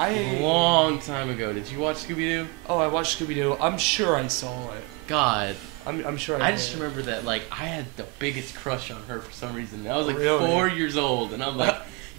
I long time ago. Did you watch Scooby Doo? oh I watched Scooby Doo. I'm sure I saw it. God, I'm, I'm sure I. I did. just remember that like I had the biggest crush on her for some reason. I was like Really? four years old, and I'm like,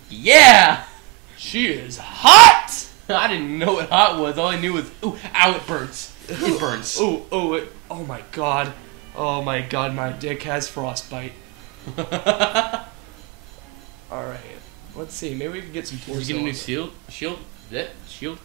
yeah. She is hot. I didn't know what hot was. All I knew was, ooh, ow, it burns. It burns. Oh oh it, oh my god. Oh my god, my dick has frostbite. All right. Let's see. Maybe we can get some Did torso. you get a new shield? Shield? That shield?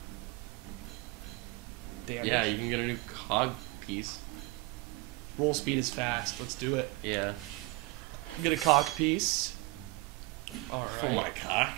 damage. Yeah, you can get a new cog piece. Roll speed is fast. Let's do it. Yeah. Get a cock piece. All right. For my cock.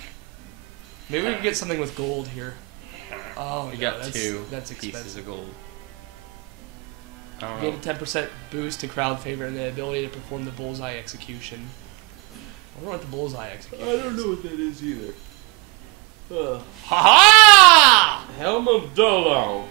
Maybe we can get something with gold here. Oh, We no, got that's, two That's pieces of gold. I don't Gain a ten percent boost to crowd favor and the ability to perform the bullseye execution. I wonder what the bullseye execution. is. I don't know what that is either. Uh, Ha ha! Helm of Dolo.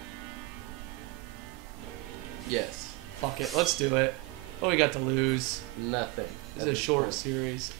Yes. Fuck it, let's do it. What we got to lose? Nothing. This is a short series.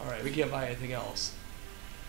All right, we can't buy anything else.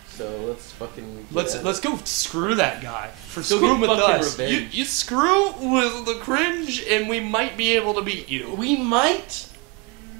So let's fucking. Let's let's go screw that guy for Go screwing with us. You, you screw with the cringe, and we might be able to beat you. We might.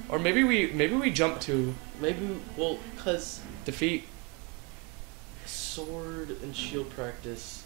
Or maybe we maybe we jump to Maybe. Well, cause defeat. Sword and shield practice.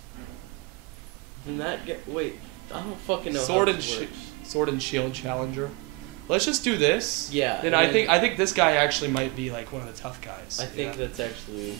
Then that get wait. I don't fucking know. Sword how and this shi- Sword and shield challenger. Let's just do this. Yeah. Then and I think I think this guy actually might be like one of the tough guys. I think yeah. that's actually.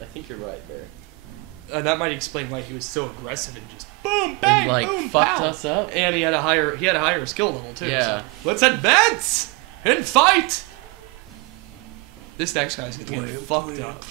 I think you're right there. and that might explain why he was so aggressive and just boom bang And like boom fucked pow. us up. And he had a higher he had a higher skill level too. Yeah. so Let's advance and fight. This next guy's gonna get fucked up.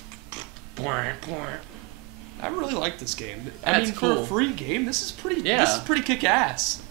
I really like this game. I That's mean, for cool. a free game, this is pretty. Yeah. This is pretty kick ass.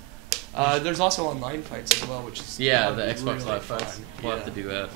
Uh, there's also online fights as well, which is Yeah, the Xbox really Live fun. fights. We'll have to do that.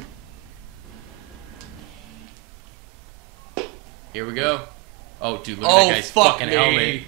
Here we go. Oh, dude, look at Oh that guy's fuck fucking me! helmet.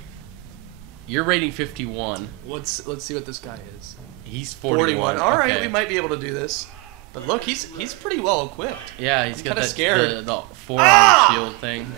You're rating 51. Let's let's see what this guy is. He's 41. All right, okay. we might be able to do this. But look, he's he's pretty well equipped. Yeah, he's I'm got that scared. The, the forearm Ah! shield thing.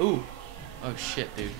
Ooh, Oh shit, dude.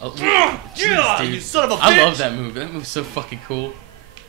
Oh, yeah, dude. you son of a bitch! I love that move. That move's so fucking cool.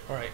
All right.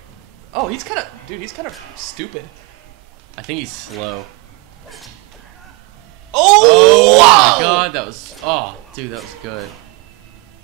Oh, he's kind of dude. He's kind of stupid. I think he's slow. Oh, wow! my god, that was. Oh, dude, that was good.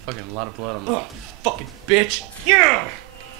Fucking a lot of blood on the. Ugh, fucking bitch. Yeah.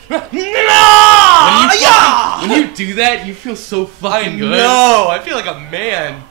When you, yeah. fucking, when you do that, you feel so I fucking good. know. I feel like a man.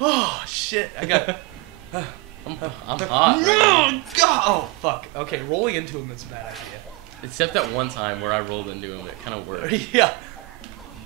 Oh shit! I got. I'm, I'm hot. right now. No, God. Oh fuck. Okay, rolling into him is a bad idea. Except that one time where I rolled into him, it kind of worked. yeah.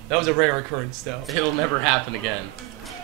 That was a rare occurrence, though. It'll never happen again.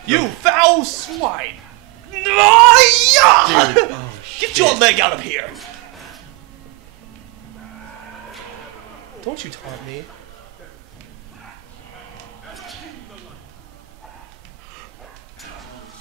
You foul swine! Oh, yeah! Dude, oh, Get shit. your leg out of here! Don't you taunt me.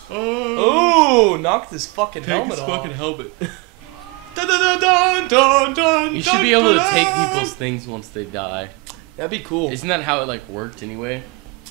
Oh, knocked this fucking Take helmet his off. fucking helmet. Dun, dun, dun, dun, dun, You should be able to take people's things once they die. That'd be cool. Isn't that how it like worked anyway?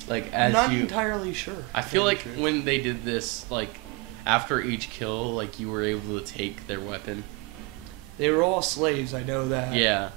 Like I'm as not you, entirely sure. I feel like true. when they did this, like after each kill, like you were able to take their weapon. they were all slaves. I know that. Yeah,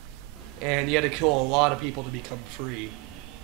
and you had to kill a lot of people to become free.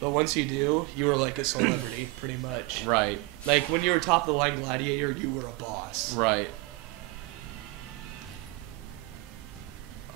But once you do, you were like a celebrity, pretty much. right, Like when you were top of the line gladiator, you were a boss. right.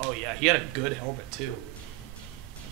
Oh yeah, he had a good helmet too.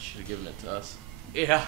Should have given it to us. Yeah.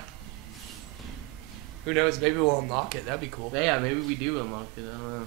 Who knows? Maybe we'll unlock it. That'd be cool. Yeah, maybe we do unlock it. I don't know.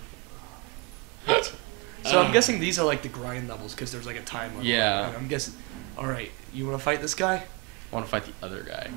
So I'm ah. guessing these are like the grind levels because there's like a time limit. Yeah. And I'm guessing. All right, you want to fight this guy? I want to fight the other guy.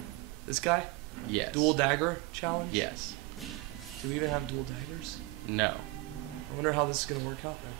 This guy? Yes. Dual dagger challenge? Yes. Do we even have dual daggers? No. I wonder how this is gonna work out then.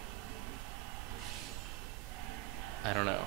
I don't know.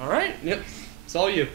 All right. Yep. It's all you.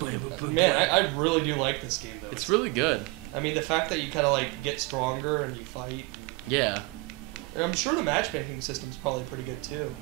Man, I, I really do like this game though. It's really good. I mean, the fact that you kind of like get stronger and you fight. Yeah. And I'm sure the matchmaking system's probably pretty good too.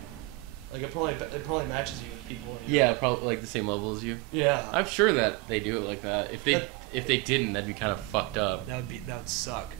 Like it probably it probably matches you with people. in your- Yeah, probably like the same level as you. Yeah. I'm sure that they do it like that. If they That- if they didn't, that'd be kind of fucked up. That would be that would suck.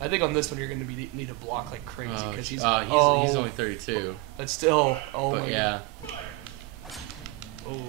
I think on this one you're gonna be need to block like crazy Oh, because he's uh, he's, oh, he's only 32. but still oh but my yeah, oh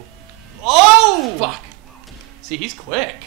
oh fuck. see he's quick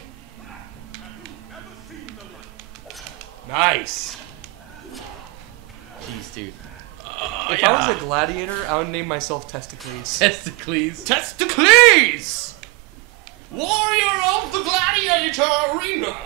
nice Jeez, dude. if I was a gladiator I would name myself Testicles Testicles. Testicles warrior of the gladiator arena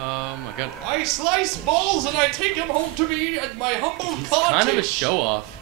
Oh my god. I slice balls and I take them home to me at my humble He's cottage kind of a show off.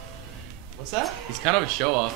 what's that He's kind of a show off.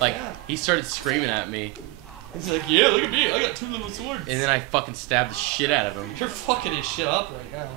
Like Yeah. he started screaming at me, he's like yeah look at me I got two little swords and then I fucking stabbed the shit out of him. You're fucking his shit up right now.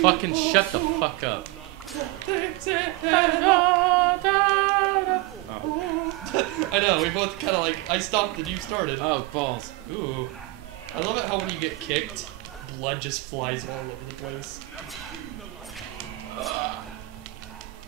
Fucking shut the fuck up. Oh. I know, we both kind of like, I stopped and you started. Oh balls. Ooh. I love it how when you get kicked, blood just flies all over the place.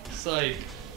It's like,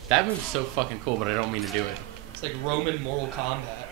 That move's so fucking cool, but I don't mean to do it. It's like Roman Mortal Kombat.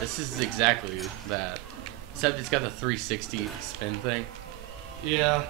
This is exactly that. Except it's got the 360 spin thing. Yeah.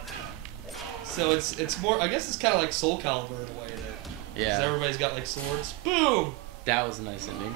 So it's it's more, I guess it's kind of like Soul Calibur in a way there. 'Cause Yeah. everybody's got like swords. Boom! That was a nice ending.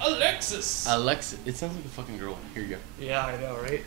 Alexis! Alexis. it sounds like a fucking girl. Here you go. Yeah, I know, right?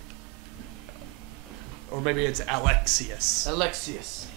Or maybe it's Alexius. Alexius.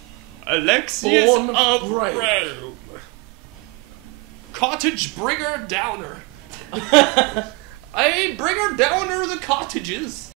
Alexius Born of Rome. Rome. Cottage bringer downer. I bringer downer the cottages.